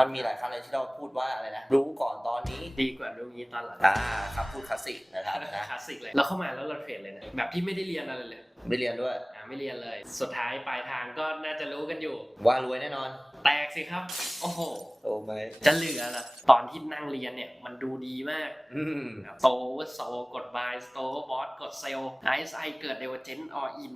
มันมีหลายครั้งเลยที่เราพูดว่าอะไรนะรู้ก่อนตอนนี้ดีกว่ารู้งี้ตอนหลังอ่าครับพูดคลาสสิกนะครับนะคลาสสิกเลยเราเข้ามาแล้วเราเทรดเลยนะแบบที่ไม่ได้เรียนอะไรเลยไม่เรียนด้วยอ่าไม่เรียนเลย สุดท้ายปลายทางก็น่าจะรู้กันอยู่ ว่ารวยแน่นอน แตกสิครับ โอ้โหโอ้ไม่จะเหลือละตอนที่นั่งเรียนเนี่ยมันดูดีมากอืมโตโซกดบายสโตบอสกดเซลไอซ์ไอเกิดเดวเจนออิน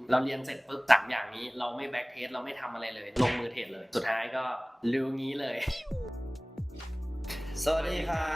เราเรียนเสร็จปุ๊บสามอย่างนี้ เราไม่แบ็กเทสเราไม่ทำอะไรเลย ลงมือเทรดเลย สุดท้ายก็รู้งี้เลย สวัสดีครั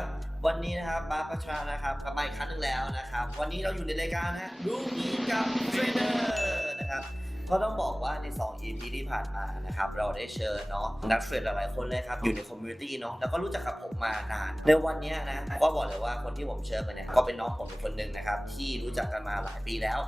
บ วันนี้นะครับบาร์ประชานะครับกลับมาอีกครั้งหนึงแล้วนะครับ วันนี้เราอยู่ในรายการนะฮะรู้งี้กับเทรนเนอร์นะครับ ก็ต้องบอกว่าใน 2 EP ที่ผ่านมานะครับ เราได้เชิญเนาะนักเทรดหลายๆคนเลยครับ อยู่ในคอมมูนิตี้เนาะแล้วก็รู้จักกับผมมานาน ในวันเนี้ยนะก็บอกเลยว่าคนที่ผมเชิญมาเนี่ยก็เป็นน้องผมเป็นคนหนึ่งนะครับที่รู้จักกันมาหลายปีแล้ว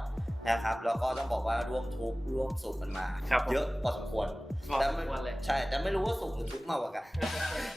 นะครับแล้วก็ต้องบอกว่าร่วมทุกข์ร่วมสุขกันมาครับผมเยอะพอสมควรพอสมควรเลยใช่แต่ไม่รู้ว่าสุขหรือทุกข์มากกว่ากัน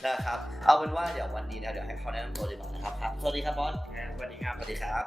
นะครับเอาเป็นว่าเดี๋ยววันนี้นะเดี๋ยวให้เขาแนะนำตัวดีกว่านะครับครับสวัสดีครับบอสอ่าสวัสดีครับสวัสดีครับ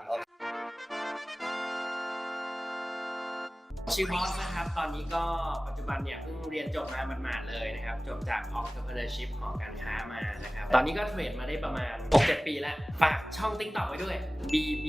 ชื่อบอสนะครับ ตอนนี้ก็ปัจจุบันเนี่ยเพิ่งเรียนจบมาหมาดๆเลยนะครับ จบจาก entrepreneurship ของการค้ามานะครับ ตอนนี้ก็เทรดมาได้ประมาณ 6-7 ปีแล้ว ฝากช่อง TikTok ไว้ด้วย bb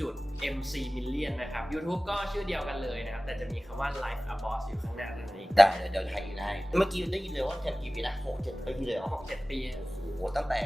จุด mc million นะครับ YouTube ก็ชื่อเดียวกันเลยนะครับ แต่จะมีคำว่า life a boss อยู่ข้างหน้าเท่านั้นเองได้เดี๋ยวเดี๋ยวถ่ายอีกให้เมื่อกี้ได้ยินเลยว่าเจ็ดกี่ปีนะหกเจ็ดปีเลยเหรอ6-7 ปีโอ้โหตั้งแต่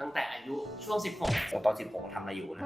ตั้งแต่อายุช่วง 16 ตอนสิบหกทำอะไรอยู่นะ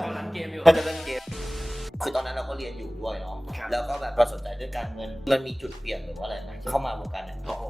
ตอนนั้นเกมอยู่ก็จะเล่นเกม คือตอนนั้นเราก็เรียนอยู่ด้วยเนาะครับ แล้วก็แบบเราสนใจเรื่องการเงินมันมีจุดเปลี่ยนหรือว่าอะไรไหมเข้ามาวงการเนี่ยโอ้โห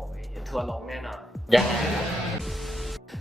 ทัวร์ลงแน่นอนยังไง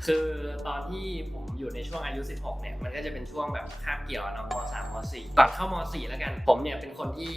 คือตอนที่ผมอยู่ในช่วงอายุ 16 เนี่ย มันก็จะเป็นช่วงแบบคาบเกี่ยวอะเนาะม3ม4ก่อนเข้าม4แล้วกัน ผมเนี่ยเป็นคนที่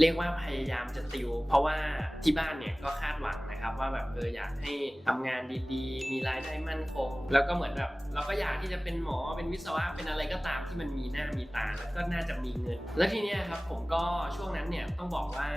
เรียกว่าพยายามจะติว เพราะว่าที่บ้านเนี่ยก็คาดหวังนะครับว่าแบบเอออยากให้ทำงานดีๆ มีรายได้มั่นคง แล้วก็เหมือนแบบเราก็อยากที่จะเป็นหมอ เป็นวิศวะ เป็นอะไรก็ตามที่มันมีหน้ามีตา แล้วก็น่าจะมีเงิน แล้วทีเนี้ยครับผมก็ช่วงนั้นเนี่ยต้องบอกว่า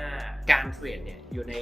การเทรดเนี่ยอยู่ใน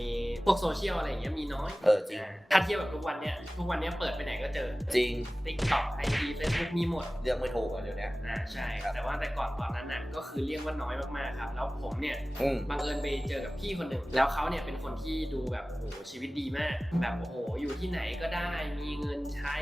พวกโซเชียลอะไรอย่างเงี้ยมีน้อย เออจริง ถ้าเทียบกับทุกวันเนี่ยทุกวันเนี้ยเปิดไปไหนก็เจอจริง TikTok IG Facebook มีหมดเรียกไม่ถูกอะเดี๋ยวนี้ อ่าใช่ ครับแต่ว่าแต่ก่อนตอนนั้นน่ะก็คือเรียกว่าน้อยมากๆครับ แล้วผมเนี่ยอืม บังเอิญไปเจอกับพี่คนหนึ่งแล้วเขาเนี่ยเป็นคนที่ดูแบบโอ้โหชีวิตดีมาก แบบโอ้โหอยู่ที่ไหนก็ได้ มีเงินใช้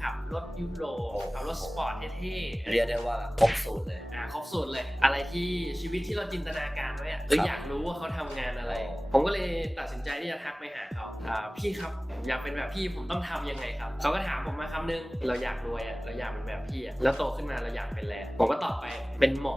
ขับรถยุโรปโอ้โหขับรถสปอร์ตเท่เรียกได้ว่าครบสูตรเลยๆอ่าครบสูตรเลย อะไรที่ชีวิตที่เราจินตนาการไว้อะหรือครับอยากรู้ว่าเขาทำงานอะไรอ๋อผมก็เลยตัดสินใจที่จะทักไปหาเขาอ่าพี่ครับผมอยากเป็นแบบพี่ผมต้องทำยังไงครับ เขาก็ถามผมมาคำนึง เราอยากรวยอะเราอยากเป็นแบบพี่อะแล้วโตขึ้นมาเราอยากเป็นอะไรผมก็ตอบไปเป็นหมอ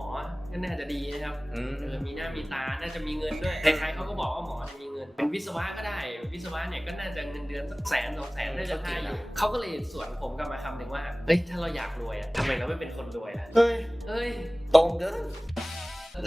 ก็น่าจะดีนะครับอืม เออมีหน้ามีตา น่าจะมีเงินด้วย ใครๆเขาก็บอกว่าหมอจะมีเงิน เป็นวิศวะก็ได้ วิศวะเนี่ยก็น่าจะเงินเดือนสักแสนสองแสนน่าจะได้อยู่เขาก็เลยสวนผมกลับมาคำหนึ่งว่า เฮ้ย ถ้าเราอยากรวยอะทำไมเราไม่เป็นคนรวยล่ะ เฮ้ย เอ้ย ตรงเกิน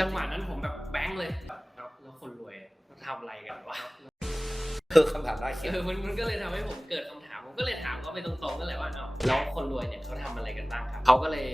จังหวะนั้นผมแบบแบงค์เลยครับแล้วคนรวยเขาทำอะไรกันวะ คือคำถามน่าคิดเออมันมันก็เลยทำให้ผมเกิดคำถามผม ก็เลยถามเขาไปตรงๆก็เลยว่าเอ้าแล้วคนรวยเนี่ยเขาทำอะไรกันบ้างครับเขาก็เลย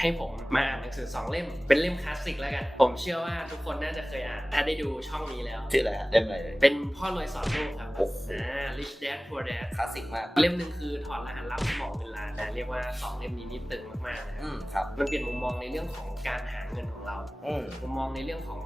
ให้ผมมาอ่านหนังสือสองเล่ม เป็นเล่มคลาสสิกแล้วกัน ผมเชื่อว่าทุกคนน่าจะเคยอ่าน ถ้าได้ดูช่องนี้แล้ว ชื่ออะไรฮะเล่มอะไรเลย เป็นพ่อรวยสอนลูกครับโอ้โห อ่า Rich Dad Poor Dad คลาสสิกมาก เล่มหนึ่งคือถอดรหัสลับสมองเงินล้านนะเรียกว่าสองเล่มนี้นี่ตึงมากๆนะครับอืมครับ มันเปลี่ยนมุมมองในเรื่องของการหาเงินของเรา อืมมุมมองในเรื่องของ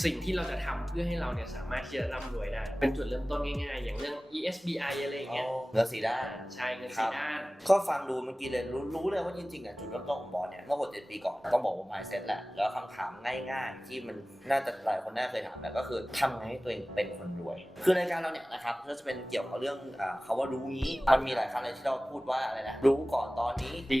สิ่งที่เราจะทำเพื่อให้เราเนี่ยสามารถที่จะร่ำรวยได้ เป็นจุดเริ่มต้นง่ายๆ อย่างเรื่อง ESBI อะไรอย่างเงี้ยเงินสีด้านใช่เงินครัสีบด้าน ก็ฟังดูเมื่อกี้เลยรู้รู้เลยว่าจริงๆอะจุดเริ่มต้นของบอลเนี่ยเมื่อหกเจ็ดปีก่อนต้องบอกว่า mindset แหละ แล้วคำถามง่ายๆ ที่มันน่าจะหลายคนน่าเคยถามแต่ก็คือทำไงให้ตัวเองเป็นคนรวย คือรายการเราเนี่ยนะครับก็จะเป็นเกี่ยวกับเรื่องอ่าคำว่ารู้งี้มันมีหลายครั้งเลยที่เราพูดว่าอะไรนะรู้ก่อนตอนนี้ดี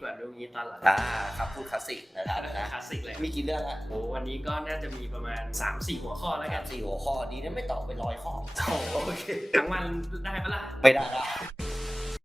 กว่ารู้งี้ตอนหลังอ่าครับพูดคลาสสิกนะครับนะคลาสสิกเลยมีกี่เรื่องฮะโอ้วันนี้ก็น่าจะมีประมาณ 3-4 หัวข้อแล้วกัสานมสี่หัวข้อดีนะไม่ตอบไปร้อยข้อโอ้โหโอเคทั้งวันได้ปะล่ะไม่ได้ละ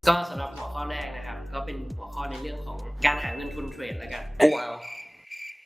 ก็สำหรับหัวข้อแรกนะครับ ก็เป็นหัวข้อในเรื่องของการหาเงินทุนเทรดแล้วกัน กูเอา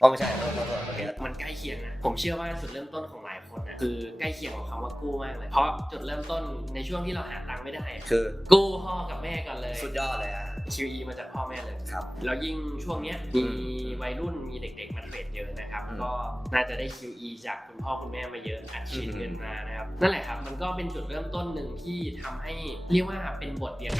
อ๋อไม่ใช่โทษโทษโทษโอเคมันใกล้เคียงนะ ผมเชื่อว่าจุดเริ่มต้นของหลาย คนนะคือใกล้เคียงของคำว่ากู้มากเลย เพราะจุดเริ่มต้นในช่วงที่เราหาตังค์ไม่ได้อะคือกู้พ่อกับแม่ก่อนเลย สุดยอดเลยฮะ QE มาจากพ่อแม่เลย ครับ แล้วยิ่งช่วงเนี้ยอืมีมวัยรุ่นมีเด็กๆมาเทรดเยอะนะครับ อืมก็น่าจะได้ QE จากคุณพ่อคุณแม่มาเยอะอัดฉีดอืม เงินมานะครับ นั่นแหละครับ มันก็เป็นจุดเริ่มต้นหนึ่งที่ทำให้เรียกว่าเป็นบทเรียน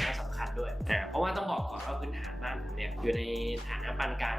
ที่สำคัญด้วยอ่าเพราะว่าต้องบอกก่อนว่าพื้นฐานบ้านผมเนี่ยอยู่ในฐานะปานกลาง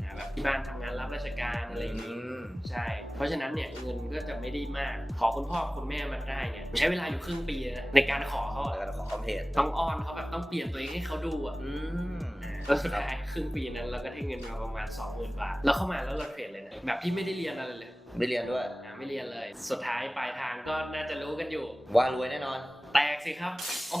แล้วกันอืมอ่าแบบที่บ้านทำงานรับราชการอะไรอย่างนี้อืมใช่ เพราะฉะนั้นเนี่ยเงินก็จะไม่ได้มาก ขอคุณพ่อคุณแม่มาได้เนี่ยใช้เวลาอยู่ครึ่งปีนะในการขอเขาแล้วอะก็ขอคอมเพลตต้องอ้อนเขาแบบต้องเปลี่ยนตัวเองให้เขาดูอะอืมแล้วสุดท้ายครึ่งปีนั้นเราก็ได้เงินมาประมาณ 20,000 บาท แล้วเข้ามาแล้วเราเทรดเลยนะแบบที่ไม่ได้เรียนอะไรเลยไม่เรียนด้วยอ่าไม่เรียนเลย สุดท้ายปลายทางก็น่าจะรู้กันอยู่ ว่ารวยแน่นอน แตกสิครับ โอ้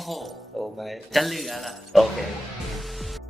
โห โอ้ไม่จะเหลือล่ะ โอเค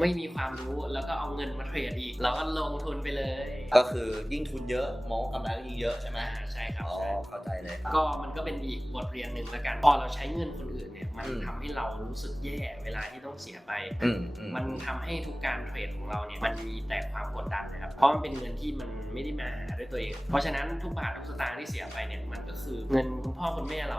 ไม่มีความรู้แล้วก็เอาเงินมาเทรดอีกเราก็ลงทุนไปเลยก็คือยิ่งทุนเยอะมองว่ากำไรก็ยิ่งเยอะใช่ไหมอ่าใช่ครับอ๋อใช่ เข้าใจเลย ก็มันก็เป็นอีกบทเรียนหนึ่งแล้วกัน พอเราใช้เงินคนอื่นเนี่ย มันอืม ทำให้เรารู้สึกแย่เวลาที่ต้องเสียไป อืมอืม มันทำให้ทุกการเทรดของเราเนี่ย มันมีแต่ความกดดันนะครับ เพราะมันเป็นเงินที่มันไม่ได้มาหาด้วยตัวเอง เพราะฉะนั้นทุกบาททุกสตางค์ที่เสียไปเนี่ย มันก็คือเงินคุณพ่อคุณแม่เรา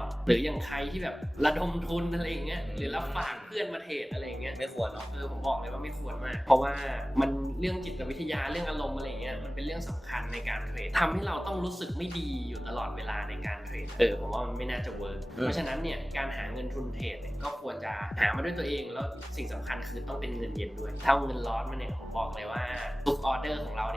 อะหรืออย่างใครที่แบบระดมทุนอะไรอย่างเงี้ย หรือรับฝากเพื่อนมาเทรดอะไรอย่างเงี้ย ไม่ควรเนาะ เออผมบอกเลยว่าไม่ควรมาก เพราะว่ามันเรื่องจิตวิทยาเรื่องอารมณ์อะไรอย่างเงี้ยมันเป็นเรื่องสำคัญในการเทรดทำให้เราต้องรู้สึกไม่ดีอยู่ตลอดเวลาในการเทรดเออผมว่ามันไม่น่าจะเวิร์กเพราะฉะนั้นเนี่ยการหาเงินทุนเทรดเนี่ยก็ควรจะหามาด้วยตัวเองแล้วสิ่งสำคัญคือต้องเป็นเงินเย็นด้วยถ้าเอาเงินร้อนมาเนี่ยผมบอกเลยว่าทุกออเดอร์ของเราเ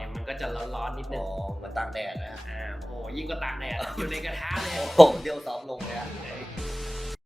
นี่ยมันก็จะร้อนๆนิดนึอ๋งอมันตากแดดนะอ่าโอ้โหยิ่งก็ตากแดดอยู่ในกระทะเลยโอ้โหเดี๋ยวซ้อมลงเลยอะ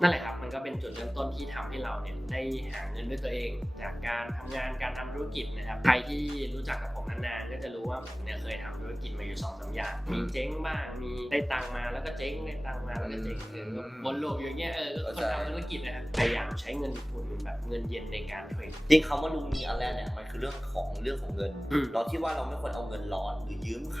นั่นแหละครับ มันก็เป็นจุดเริ่มต้นที่ทำให้เราเนี่ยได้หาเงินด้วยตัวเอง จากการทำงานการทำธุรกิจนะครับ ใครที่รู้จักกับผมนานๆก็จะรู้ว่าผมเนี่ยเคยทำธุรกิจมาอยู่สองสามอย่าง มีเจ๊งบ้าง มีได้ตังค์มาแล้วก็เจ๊งได้ตังค์มาแล้วก็เจ๊งเออก็วนลูปอยู่อย่างเงี้ยเออก็คนทำธุรกิจนะครับพยายามใช้เงินทุนแบบเงินเย็นในการเทรดจริงคำว่าลุงมีอันแรกเนี่ยมันคือเรื่องของเรื่องของเงินอืมเราที่ว่าเราไม่ควรเอาเงินร้อนหรือยืมใค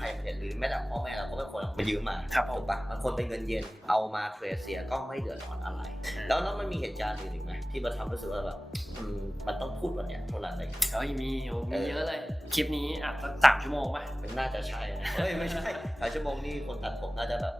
รมาเทรดหรือแม้แต่พ่อแม่เราก็ไม่ควรเอาไปยืมมาครับผมถูกปะมันควรเป็นเงินเย็นเอามาเทรดเสียก็ไม่เดือดร้อนอะไรแล้วแล้วมันมีเหตุการณ์อื่นอีกไหมที่มาทำรู้สึกว่าแบบอืมมันต้องพูดวันเนี้ยเท่านั้นเลย เฮ้ยมีโอ้มีเออเยอะเลย คลิปนี้อาจจะสามชั่วโมงป่ะ มันน่าจะใช่นะเฮ้ยไม่ใช่หลายชั่วโมงนี่คนตัดผมน่าจะแบบ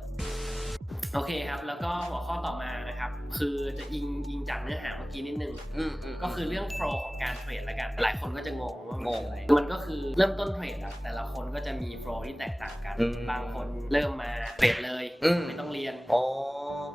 โอเคครับ แล้วก็หัวข้อต่อมานะครับ คือจะอิงอิงจากเนื้อหาเมื่อกี้นิดนึง อืมอืม ก็คือเรื่องโฟล์ของการเทรดแล้วกัน หลายคนก็จะงงว่ามันงงคืออะไร มันก็คือเริ่มต้นเทรดอะแต่ละคนก็จะมีโฟล์ที่แตกต่างกัน อืม บางคนเริ่มมาเทรดเลย อืมไม่ต้องเรียน อ๋อ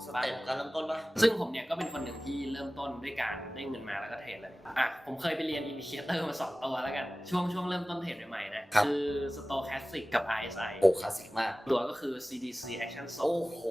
สเต็ปการเริ่มต้นปะซึ่งผมเนี่ยก็เป็นคนหนึ่งที่เริ่มต้นด้วยการได้เงินมาแล้วก็เทรดเลยอะผมเคยไปเรียนอินดิเคเตอร์มาสองตัวแล้วกันช่วงช่วงเริ่มต้นเทรดใหม่ๆนะคือ Stochastic กับ RSI โอ้คลาสสิกมาก ตัวก็คือ CDC Action Swap โอ้โห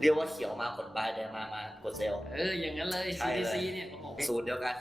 เรียกว่าเขียวมาผลบายแดงมามากดเซลล์เอออย่างนั้นเลยใช่เลย CDC เนี่ยโอ้โหสูตรเดียวกัน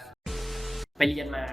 ไปเรียนมา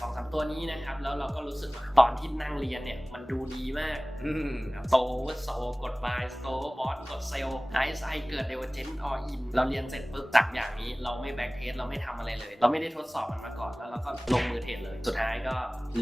สองสามตัวนี้นะครับ แล้วเราก็รู้สึกว่าตอนที่นั่งเรียนเนี่ยมันดูดีมากอืมโตว่าโซกดบายโตบอสกดเซลไอซ์ไอเกิดเดเวอร์เจนออินเราเรียนเสร็จปุ๊บจากอย่างนี้ เราไม่แบ็กเทสเราไม่ทำอะไรเลย เราไม่ได้ทดสอบมันมาก่อนแล้วเราก็ลงมือเทรดเลย สุดท้ายก็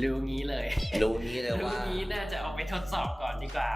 รู้งี้เลย รู้นี้เลยรู้ว่างี้น่าจะเอาไปทดสอบก่อนดีกว่า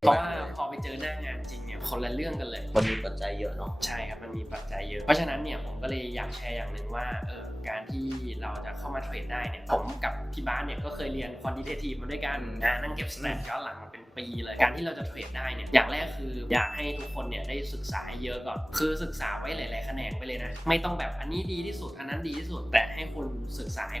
เพราะว่าพอไปเจอหน้างานจริงเนี่ยคนละเรื่องกันเลย มันมีปัจจัยเยอะเนาะใช่ครับมันมีปัจจัยเยอะ เพราะฉะนั้นเนี่ยผมก็เลยอยากแชร์อย่างหนึ่งว่าเออการที่เราจะเข้ามาเทรดได้เนี่ยผมกับพี่บ้านเนี่ยก็เคยเรียน quantitative มาด้วยกันอืมอ่านั่งเก็บสแตทย้อนหลังมาเป็นปีเลยการที่เราจะเทรดได้เนี่ยอย่างแรกคืออยากให้ทุกคนเนี่ยได้ศึกษาให้เยอะก่อน คือศึกษาไว้หลายๆแขนงไปเลยนะไม่ต้องแบบอันนี้ดีที่สุดอันนั้นดีที่สุด แต่ให้คุณศึกษาให้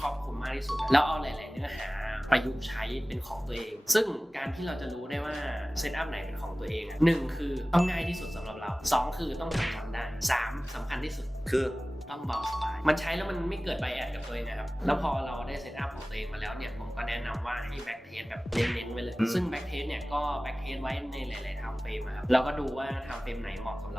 ครอบคลุมมากที่สุด แล้วเอาหลาย ๆ เนื้อหา ประยุกต์ใช้เป็นของตัวเอง ซึ่งการที่เราจะรู้ได้ว่าเซตอัพไหนเป็นของตัวเองอะหนึ่งคือต้องง่ายที่สุดสำหรับเราสองคือต้องทำทำได้สามสำคัญที่สุดคือ ต้องเบาสบาย มันใช้แล้วมันไม่เกิดไบแอดกับตัวเองนะครับ แล้วพอเราได้เซตอัพของตัวเองมาแล้วเนี่ย ผมก็แนะนำว่าให้แบ็กเทสแบบเน้นๆไว้เลยอืมซึ่งแบ็กเทสเนี่ยก็แบ็กเทสไว้ในหลายๆไทม์เฟรมอะครับเราก็ดูว่าไทม์เฟรมไหนเหมาะกับเ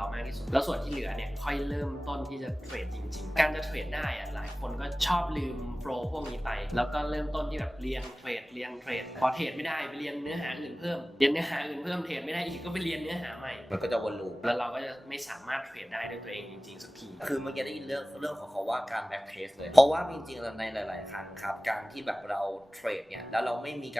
รามากที่สุด แล้วส่วนที่เหลือเนี่ยค่อยเริ่มต้นที่จะเทรดจริง ๆ การจะเทรดได้อะหลายคนก็ชอบลืมโปรพวกนี้ไป แล้วก็เริ่มต้นที่แบบเรียนเทรดเรียนเทรด พอเทรดไม่ได้ไปเรียนเนื้อหาอื่นเพิ่ม เรียนเนื้อหาอื่นเพิ่มเทรดไม่ได้อีกก็ไปเรียนเนื้อหาใหม่ มันก็จะวนลูปแล้วเราก็จะไม่สามารถเทรดได้ด้วยตัวเองจริงๆสักที คือเมื่อกี้ได้ยินเรื่องเรื่องของเขาว่าการแบ็กเทสเลย เพราะว่าจริงๆแล้วในหลาย ๆ ครั้งครับ การที่แบบเราเทรดเนี่ยแล้วเราไม่มีก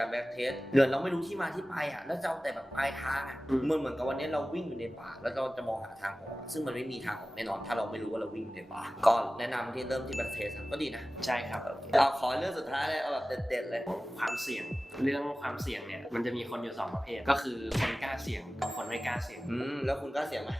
ารแบ็กเทสเดือนเราไม่รู้ที่มาที่ไปอะแล้วจะเอาแต่แบบปลายทางอะอืมมันเหมือนกับวันนี้เราวิ่งอยู่ในป่า แล้วเราจะมองหาทางออกซึ่งมันไม่มีทางออกแน่นอน ถ้าเราไม่รู้ว่าเราวิ่งอยู่ในป่าก็แนะนำที่เริ่มที่แบ็กเทสก็ดีนะใช่ครับเราขอเรื่องสุดท้ายเลยเอาแบบเด็ดๆเลยความเสี่ยงเรื่องความเสี่ยงเนี่ยมันจะมีคนอยู่สองประเภท ก็คือคนกล้าเสี่ยงกับคนไม่กล้าเสี่ยงอืมแล้วคุณกล้าเสี่ยงไหม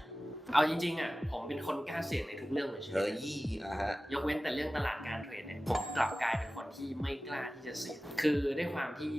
เอาจริงๆอะผมเป็นคนกล้าเสี่ยงในทุกเรื่องเลยใช่ไหเฮ้มยยี่อะฮะ ยกเว้นแต่เรื่องตลาดการเทรดเนี่ยผมกลับกลายเป็นคนที่ไม่กล้าที่จะเสี่ยงคือด้วยความที่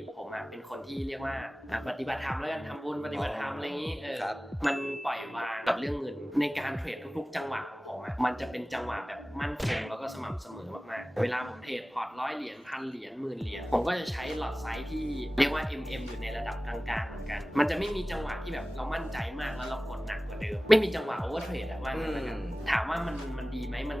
ผมอะเป็นคนที่เรียกว่าอะปฏิบัติธรรมแล้วกันทำบุญปฏิบัติธรรมอะไรอย่างนี้เออครับ มันปล่อยวางกับเรื่องเงินในการเทรดทุก ๆ จังหวะของผมผม อะมันจะเป็นจังหวะแบบมั่นคงแล้วก็สม่ำเสมอมากๆ เวลาผมเทรดพอร์ตร้อยเหรียญพันเหรียญหมื่นเหรียญผมก็จะใช้หลอดไซส์ที่เรียกว่า MM อยู่ในระดับกลางๆเหมือนกัน มันจะไม่มีจังหวะที่แบบเรามั่นใจมากแล้วเรากดหนักกว่าเดิม ไม่มีจังหวะโอเวอร์เทรดอะว่างั้นแล้วกันอืมถามว่ามันมันดีไหมมัน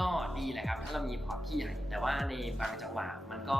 ก็ดีแหละครับ ถ้าเรามีพอร์ตที่ใหญ่แต่ว่าในบางจังหวะมันก็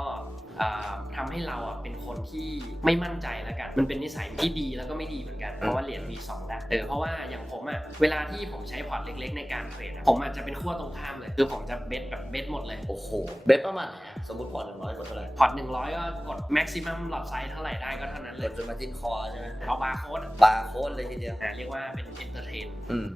เอ่อทำให้เราอะเป็นคนที่ไม่มั่นใจแล้วกัน มันเป็นนิสัยที่ดีแล้วก็ไม่ดีเหมือนกันเพราะว่าเหรียญมีสองด้านเออเพราะว่าอย่างผมอะเวลาที่ผมใช้พอร์ตเล็ก ๆ ในการเทรดอะผมอาจจะเป็นขั้วตรงข้ามเลย คือผมจะเบสแบบเบสหมดเลย โอ้โห เบ็ดประมาณไหนอะสมมติพอร์ตหนึ่งร้อยกดเท่าไหร่พอร์ต100ก็กดแม็กซิมัมหลอดไซส์เท่าไหร่ได้ก็เท่านั้นกเลยดจนมาจิ้นคอใช่ไหมเอาบาร์โค้ดบาร์โค้ดเลยทีเดียวเรียกว่าเป็นเอนเตอร์เทน อืม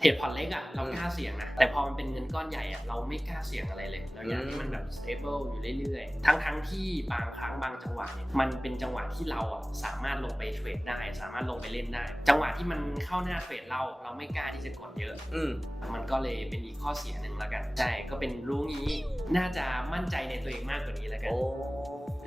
เทรดพอร์ตเล็กอะเรากล้าเสี่ยงนะแต่พอมันเป็นเงินก้อนใหญ่อะเราไม่กล้าเสี่ยงอะไรเลยเราอยากให้มันแบบ stable อยู่เรื่อยๆ ทั้งทั้งๆที่บางครั้งบางจังหวะเนี่ยมันเป็นจังหวะที่เราอะสามารถลงไปเทรดได้ สามารถลงไปเล่นได้ จังหวะที่มันเข้าหน้าเทรดเราเราไม่กล้าที่จะกดเยอะอืมมันก็เลยเป็นอีกข้อเสียหนึ่งแล้วกันใช่ก็เป็นรู้งี้น่าจะมั่นใจในตัวเองมากกว่านี้แล้วกันโอ้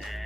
อ่า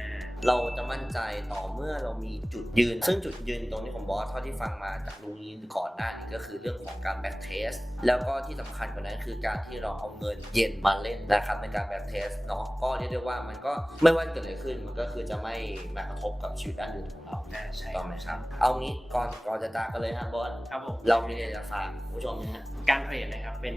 เราจะมั่นใจต่อเมื่อเรามีจุดยืน ซึ่งจุดยืนตรงนี้ของบอสเท่าที่ฟังมาจากลุงนี้ก่อนหน้านี้ก็คือเรื่องของการแบ็กเทสแล้วก็ที่สำคัญกว่านั้นคือการที่เราเอาเงินเย็นมาเล่นนะครับในการแบ็กเทสเนาะก็เรียกได้ว่ามันก็ไม่ว่าจะเกิดอะไรขึ้นมันก็คือจะไม่มากระทบกับชีวิตด้านอื่นของเราอ่าใช่ถูกต้องไหมครับ เอางี้ก่อนก่อนจะจากกันเลยฮะบอสครับผมเรามีอะไรจะฝากผู้ชมนะฮะการเทรดนะครับเป็น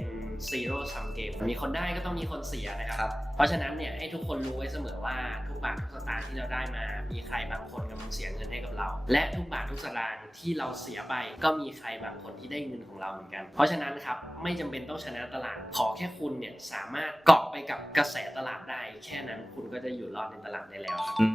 zero sum game มีคนได้ก็ต้องมีคนเสียนะครับครับเพราะฉะนั้นเนี่ยให้ทุกคนรู้ไว้เสมอว่าทุกบาททุกสตางค์ที่เราได้มา มีใครบางคนกำลังเสียเงินให้กับเรา และทุกบาททุกสตางค์ที่เราเสียไปก็มีใครบางคนที่ได้เงินของเราเหมือนกัน เพราะฉะนั้นครับไม่จำเป็นต้องชนะตลาด ขอแค่คุณเนี่ยสามารถเกาะไปกับกระแสตลาดได้ แค่นั้นคุณก็จะอยู่รอดในตลาดได้แล้วครับอื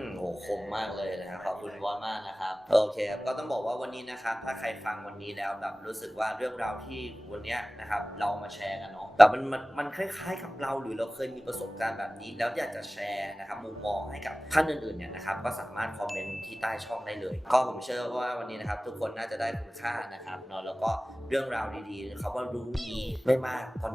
มโอ้คมมากเลยนะครับขอบคุณบอสมากนะครับโอเคครับก็ต้องบอกว่าวันนี้นะครับถ้าใครฟังวันนี้แล้วแบบรู้สึกว่าเรื่องราวที่วันนี้นะครับเรามาแชร์กันเนาะแบบมันมันมันคล้ายๆกับเราหรือเราเคยมีประสบการณ์แบบนี้ แล้วอยากจะแชร์นะครับมุมมองให้กับท่านอื่นๆเนี่ยนะครับก็สามารถคอมเมนต์ที่ใต้ช่องได้เลย ก็ผมเชื่อว่าวันนี้นะครับทุกคนน่าจะได้คุณค่านะครับเนาะแล้วก็ เรื่องราวดีๆเขาว่ารู้มีไม่มากก็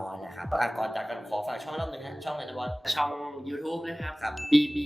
น้อยนะครับอะก่อนจากกันขอฝากช่องรอบหนึงฮะช่องไหนนะบอส ช่อง YouTube นะครับ ครับ bb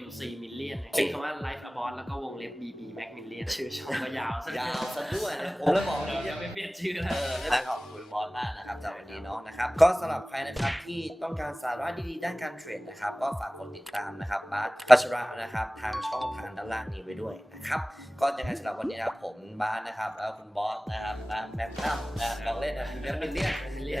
mc million เป็นคำว่า life abort แล้วก็วงเล็บ bb mac million ชื่อช่องก็ยาวซะยาวซะด้วยนะผมเลยบอกว่าเดี๋ยวจะไม่เปลี่ยนชื่อเอแล้วอและขอบคุณบอสมากนะครับจากวันนี้เนาะนะครับ ก็สำหรับใครนะครับที่ต้องการสาระดีๆ ด้านการเทรดนะครับ ก็ฝากกดติดตามนะครับบาสพัชระนะครับ ทางช่องทางด้านล่างนี้ไว้ด้วยนะครับ ก็ยังไงสำหรับวันนี้นะครับผมบาสนะครับแล้วคุณบอสนะครับบาสแม็กนัมนะลองเล่นนะเลี้ยงเป็นเลี้ยงมิลเลีย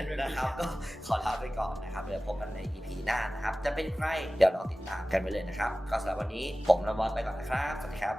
นนะครับก็ขอลาไปก่อนนะครับเดี๋ยวพบกันใน EP หน้านะครับ จะเป็นใครเดี๋ยวรอติดตามกันไว้เลยนะครับ ก็สำหรับวันนี้ผมและบอสไปก่อนนะครับ สวัสดีครับ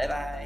บ๊ายบาย